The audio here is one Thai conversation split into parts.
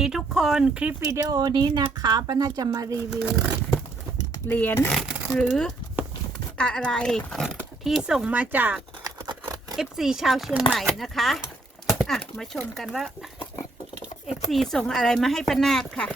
ดีทุกคนคลิปวิดีโอนี้นะคะป้าน่าจะมารีวิว เหรียญหรืออะไรที่ส่งมาจาก FC ชาวเชียงใหม่นะคะอะมาชมกันว่า FC ส่งอะไรมาให้ป้านาดค่ะ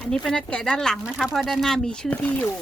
อันนี้ป้านาดแกะด้านหลังนะคะ เพราะด้านหน้ามีชื่อที่อยู่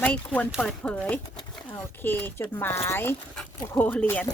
ไม่ควรเปิดเผย โอเค จดหมาย โอ้โหเหรียญ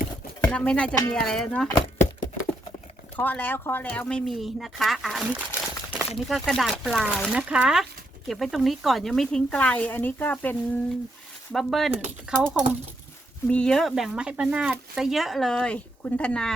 น่าไม่น่าจะมีอะไรแล้วเนาะ เคาะแล้วเคาะแล้วไม่มีนะคะอะอันนี้อันนี้ก็กระดาษเปล่านะคะ เก็บไว้ตรงนี้ก่อนยังไม่ทิ้งไกล อันนี้ก็เป็นบับเบิ้ลเขาคงมีเยอะแบ่งมาให้ป้านาดซะเยอะเลย คุณธนา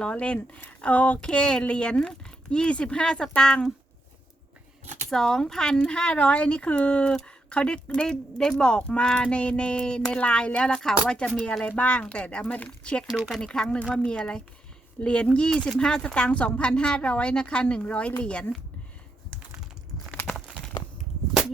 ล้อเล่น โอเค เหรียญยี่สิบห้าสตางค์สองพันห้าร้อยอันนี้คือ เขาได้ได้ได้บอกมาในในในไลน์แล้วล่ะค่ะว่าจะมีอะไรบ้าง แต่เอามาเช็คดูกันอีกครั้งหนึ่งว่ามีอะไร เหรียญยี่สิบห้าสตางค์สองพันห้าร้อยนะคะหนึ่งร้อยเหรียญ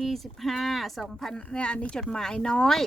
ยี่สิบห้าสองพันเนี่ยอันนี้จดหมายน้อย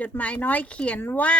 จดหมายน้อยเขียนว่า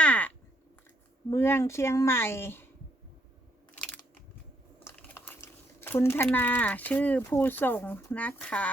เมืองเชียงใหม่ คุณธนาชื่อผู้ส่งนะคะ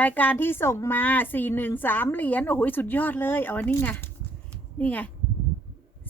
รายการที่ส่งมาสี่หนึ่งสามเหรียญโอ้โหสุดยอดเลยอ๋อนี่ไงนี่ไง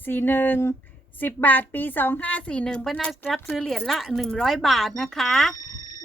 สี่หนึ่งสิบบาทปีสองห้าสี่หนึ่งป้าน่ารับซื้อเหรียญละหนึ่งร้อยบาทนะคะ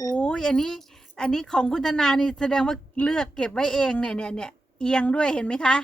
อุ้ยอันนี้อันนี้ของคุณธนานี่แสดงว่าเลือกเก็บไว้เองเนี่ยเนี่ยเนี่ยเอียงด้วยเห็นไหมคะ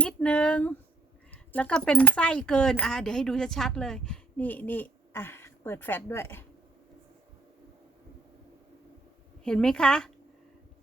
นิดนึง แล้วก็เป็นไส้เกินอะเดี๋ยวให้ดูชัดๆเลย นี่นี่อะเปิดแฟลชด้วย เห็นไหมคะ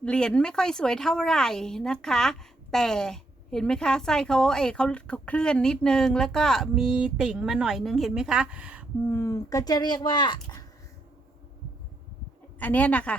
เหรียญไม่ค่อยสวยเท่าไหร่นะคะ แต่เห็นไหมคะไส้เขาเอเขาเขาเคลื่อนนิดนึง แล้วก็มีติ่งมาหน่อยนึงเห็นไหมคะอืมก็จะเรียกว่า อันนี้นะคะ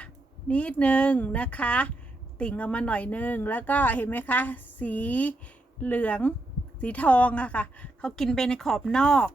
นิดนึงนะคะ ติ่งออกมาหน่อยนึง แล้วก็เห็นไหมคะ สีเหลืองสีทองอะค่ะเขากินไปในขอบนอก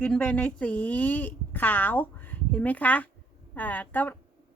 กินไปในสีขาว เห็นไหมคะ อ่าก็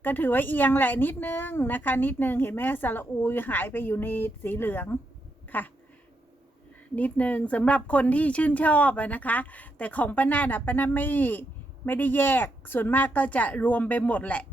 ก็ถือว่าเอียงแหละนิดนึงนะคะ นิดนึงเห็นไหมสระอูหายไปอยู่ในสีเหลืองค่ะ นิดนึงสำหรับคนที่ชื่นชอบนะคะ แต่ของป้านานะป้านาไม่ไม่ได้แยกส่วนมากก็จะรวมไปหมดแหละ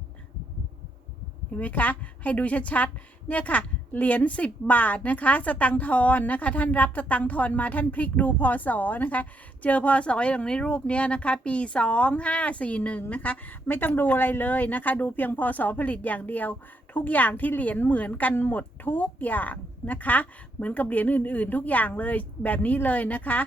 เห็นไหมคะ ให้ดูชัดๆเนี่ยค่ะ เหรียญสิบบาทนะคะ สตังค์ทอนนะคะ ท่านรับสตังค์ทอนมาท่านพลิกดูพศนะคะ เจอพศอย่างในรูปเนี้ยนะคะ ปีสองห้าสี่หนึ่งนะคะ ไม่ต้องดูอะไรเลยนะคะ ดูเพียงพศผลิตอย่างเดียว ทุกอย่างที่เหรียญเหมือนกันหมดทุกอย่างนะคะ เหมือนกับเหรียญอื่นๆ ทุกอย่างเลยแบบนี้เลยนะคะ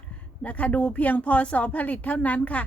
นะคะ ดูเพียงพศผลิตเท่านั้นค่ะ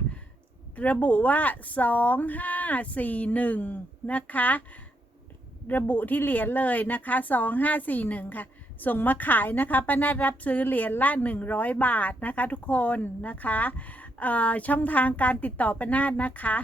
ระบุว่า 2541 นะคะ ระบุที่เหรียญเลยนะคะ2541ค่ะ ส่งมาขายนะคะป้านาดรับซื้อเหรียญละ 100 บาทนะคะ ทุกคนนะคะช่องทางการติดต่อป้านาดนะคะ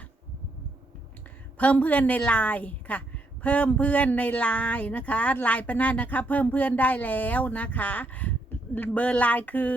เพิ่มเพื่อนในไลน์ค่ะ เพิ่มเพื่อนในไลน์นะคะไลน์ป้านาดนะคะ เพิ่มเพื่อนได้แล้วนะคะ เบอร์ไลน์คือ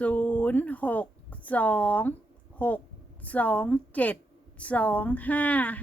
0 6 2 6 2 7 2 5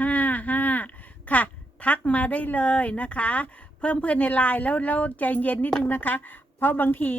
5 5 ค่ะ ทักมาได้เลยนะคะ เพิ่มเพื่อนในไลน์แล้วแล้วใจเย็นนิดนึงนะคะ เพราะบางที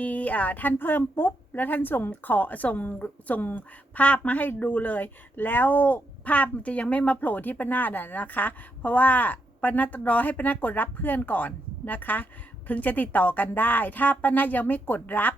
ท่านเพิ่มปุ๊บ แล้วท่านส่งขอส่งส่งภาพมาให้ดูเลย แล้วภาพจะยังไม่มาโผล่ที่ป้านาดอะนะคะ เพราะว่าป้านาดรอให้ป้านาดกดรับเพื่อนก่อนนะคะ ถึงจะติดต่อกันได้ ถ้าป้านาดยังไม่กดรับ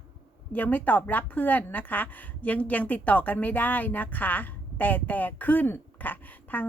ยังไม่ตอบรับเพื่อนนะคะ ยังยังติดต่อกันไม่ได้นะคะ แต่แต่ขึ้นค่ะทาง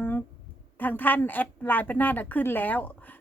ทางท่านแอดไลน์ป้านาดขึ้นแล้ว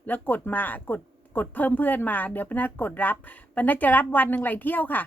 แล้วกดมากดกดเพิ่มเพื่อนมา เดี๋ยวป้านาดกดรับป้านาดจะรับวันหนึ่งหลายเที่ยวค่ะ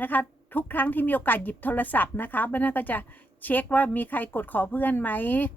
นะคะ ทุกครั้งที่มีโอกาสหยิบโทรศัพท์นะคะป้านาดก็จะเช็คว่ามีใครกดขอเพื่อนไหม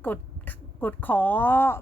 กดกดขอ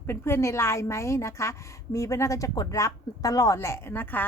เป็นเพื่อนในไลน์ไหมนะคะ มีป้านาดก็จะกดรับตลอดแหละนะคะ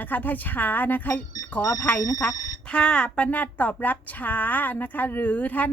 นะคะ ถ้าช้านะคะขออภัยนะคะ ถ้าป้านาดตอบรับช้านะคะ หรือท่าน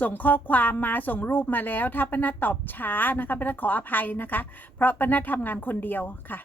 ส่งข้อความมาส่งรูปมาแล้ว ถ้าป้านาดตอบช้านะคะป้านาดขออภัยนะคะ เพราะป้านาดทำงานคนเดียวค่ะ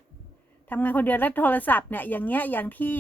ทำงานคนเดียวแล้วโทรศัพท์เนี่ยอย่างเงี้ยอย่างที่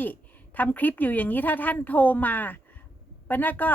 ทำคลิปอยู่อย่างนี้ถ้าท่านโทรมาป้านาดก็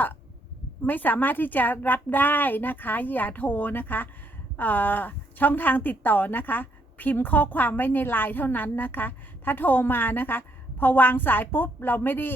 ไม่สามารถที่จะรับได้นะคะ อย่าโทรนะคะช่องทางติดต่อนะคะ พิมพ์ข้อความไว้ในไลน์เท่านั้นนะคะ ถ้าโทรมานะคะ พอวางสายปุ๊บเราไม่ได้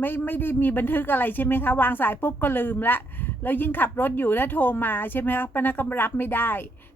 ไม่ไม่ได้มีบันทึกอะไรใช่ไหมคะ วางสายปุ๊บก็ลืมละแล้วยิ่งขับรถอยู่แล้วโทรมาใช่ไหมคะป้านาก็รับไม่ได้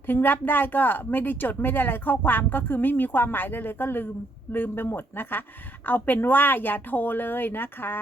ถึงรับได้ก็ไม่ได้จดไม่ได้อะไรข้อความก็คือไม่มีความหมายเลยเลยก็ลืมลืมไปหมดนะคะ เอาเป็นว่าอย่าโทรเลยนะคะ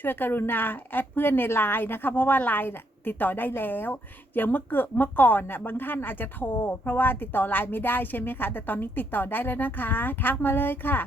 ช่วยกรุณาแอดเพื่อนในไลน์นะคะ เพราะว่าไลน์น่ะติดต่อได้แล้ว อย่างเมื่อเกิดเมื่อก่อนน่ะบางท่านอาจจะโทร เพราะว่าติดต่อไลน์ไม่ได้ใช่ไหมคะ แต่ตอนนี้ติดต่อได้แล้วนะคะ ทักมาเลยค่ะ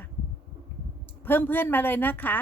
เพิ่มเพื่อนมาเลยนะคะ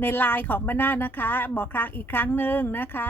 ในไลน์ของบ้านนานะคะบอกครั้งอีกครั้งหนึ่งนะคะ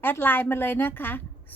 แอดไลน์มาเลยนะคะ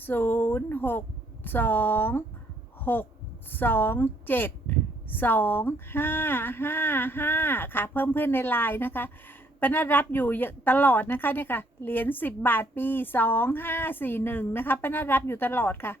0 6 2 6 2 7 2 5 5 5 ค่ะ เพิ่มเพื่อนในไลน์นะคะป้านารับอยู่ตลอดนะคะเนี่ยค่ะ เหรียญ10บาทปี2 5 4 1นะคะป้านารับอยู่ตลอดค่ะ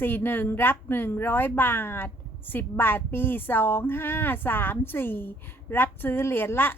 41รับ100บาท 10 บาทปี 2 5 3 4 รับซื้อเหรียญละ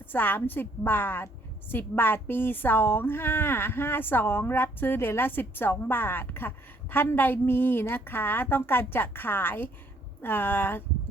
30 บาท 10 บาทปี 2 5 5 2 รับซื้อเหรียญละ 12 บาทค่ะ ท่านใดมีนะคะต้องการจะขาย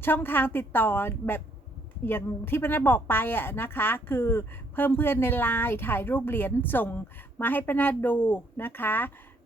ช่องทางติดต่อแบบอย่างที่ป้านาบอกไปอะนะคะ คือเพิ่มเพื่อนในไลน์ถ่ายรูปเหรียญส่งมาให้ป้านาดูนะคะ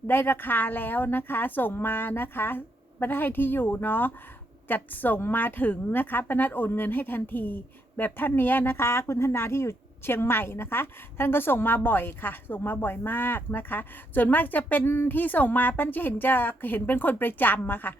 ได้ราคาแล้วนะคะส่งมานะคะป้านาให้ที่อยู่เนาะ จัดส่งมาถึงนะคะป้านาโอนเงินให้ทันที แบบท่านนี้นะคะ คุณธนาที่อยู่เชียงใหม่นะคะ ท่านก็ส่งมาบ่อยค่ะ ส่งมาบ่อยมากนะคะ ส่วนมากจะเป็นที่ส่งมาปั้นจะเห็นจะเห็นเป็นคนประจำอะค่ะ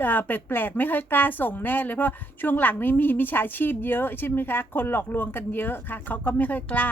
เอ่อแปลกๆไม่ค่อยกล้าส่งแน่เลยเพราะช่วงหลังนี้มีมิจฉาชีพเยอะใช่ไหมคะคนหลอกลวงกันเยอะค่ะเขาก็ไม่ค่อยกล้า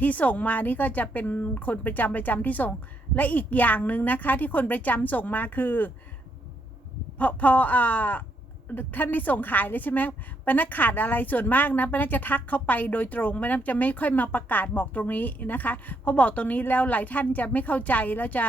ที่ส่งมานี่ก็จะเป็นคนประจำประจำที่ส่ง และอีกอย่างหนึ่งนะคะที่คนประจำส่งมาคือ พอพออ่อท่านได้ส่งขายเลยใช่ไหมปานักขาดอะไรส่วนมากนะปานักจะทักเข้าไปโดยตรงปนักจะไม่ค่อยมาประกาศบอกตรงนี้นะคะเพราะบอกตรงนี้แล้วหลายท่านจะไม่เข้าใจแล้วจะ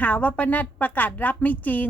หาว่าปานักประกาศรับไม่จริง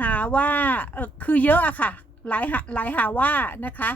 หาว่าเออคือเยอะอะค่ะ หลายหาหลายหาว่านะคะ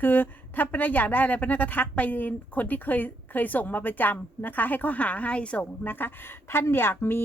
คือถ้าปานักอยากได้อะไรปานักก็ทักไปคนที่เคยเคยส่งมาประจำนะคะ ให้เขาหาให้ส่งนะคะ ท่านอยากมี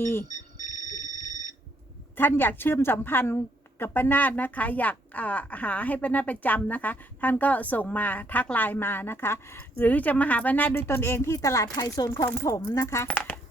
ท่านอยากเชื่อมสัมพันธ์กับป้านาดนะคะ อยากาหาให้ป้านาดประจำนะคะ ท่านก็ส่งมาทักไลน์มานะคะ หรือจะมาหาป้านาดด้วยตนเองที่ตลาดไทยโซนคลองถมนะคะ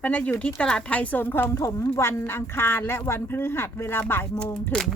ป้านาดอยู่ที่ตลาดไทยโซนคลองถมวันอังคารและวันพฤหัสเวลาบ่ายโมงถึง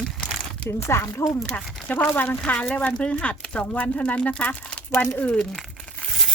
ถึงสามทุ่มค่ะ เฉพาะวันอังคารและวันพฤหัสสองวันเท่านั้นนะคะ วันอื่น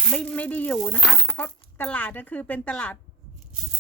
ไม่ไม่ได้อยู่นะคะเพราะตลาดก็คือเป็นตลาด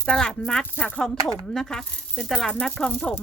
ตลาดนัดค่ะคลองถมนะคะ เป็นตลาดนัดคลองถม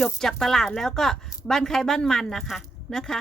จบจากตลาดแล้วก็บ้านใครบ้านมันนะคะนะคะ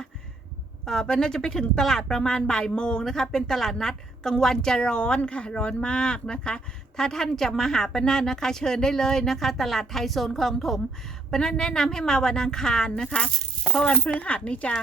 เอ่อมันน่าจะไปถึงตลาดประมาณบ่ายโมงนะคะ เป็นตลาดนัดกลางวันจะร้อนค่ะ ร้อนมากนะคะ ถ้าท่านจะมาหาปานาดนะคะ เชิญได้เลยนะคะ ตลาดไทยโซนคลองถมปานาดแนะนำให้มาวันอังคารนะคะ เพราะวันพฤหัสนี่จะ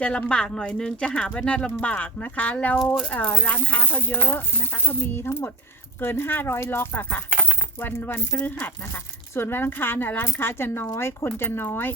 จะลำบากหน่อยนึง จะหาปานาดลำบากนะคะ แล้วร้านค้าเขาเยอะนะคะเขามีทั้งหมด เกิน 500 ล็อกอะค่ะ วันวันพฤหัสนะคะ ส่วนวันอังคารน่ะร้านค้าจะน้อย คนจะน้อย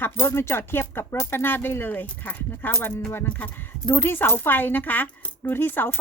ขับรถมาจอดเทียบกับรถประนาดได้เลยค่ะนะคะ วันวันอังคารดูที่เสาไฟนะคะ ดูที่เสาไฟ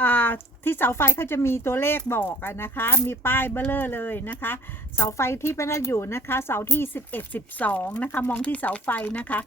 อ่าที่เสาไฟเขาจะมีตัวเลขบอกอะนะคะ มีป้ายเบลเลอร์เลยนะคะ เสาไฟที่ประนาดอยู่นะคะ เสาที่ 11 12 นะคะ มองที่เสาไฟนะคะ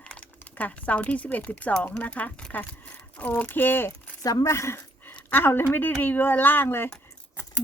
ค่ะเสาที่ 11 12 นะคะ ค่ะ โอเคสำหรับ อ้าวเลยไม่ได้รีวิวล่างเลย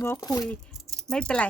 มัวคุยไม่เป็นไร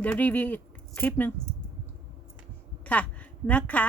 เดี๋ยวรีวิวอีกคลิปหนึ่งค่ะนะคะ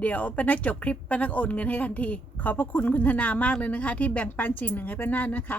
เดี๋ยวป้านาจบคลิปป้านาโอนเงินให้ทันที ขอพระคุณคุณธนามากเลยนะคะ ที่แบ่งปันจีนหนึ่งให้ป้านานะคะ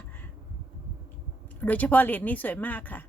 โดยเฉพาะเหรียญนี้สวยมากค่ะ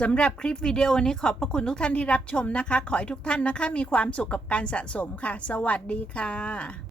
สำหรับคลิปวิดีโอนี้ขอบพระคุณทุกท่านที่รับชมนะคะ ขอให้ทุกท่านนะคะ มีความสุขกับการสะสมค่ะ สวัสดีค่ะ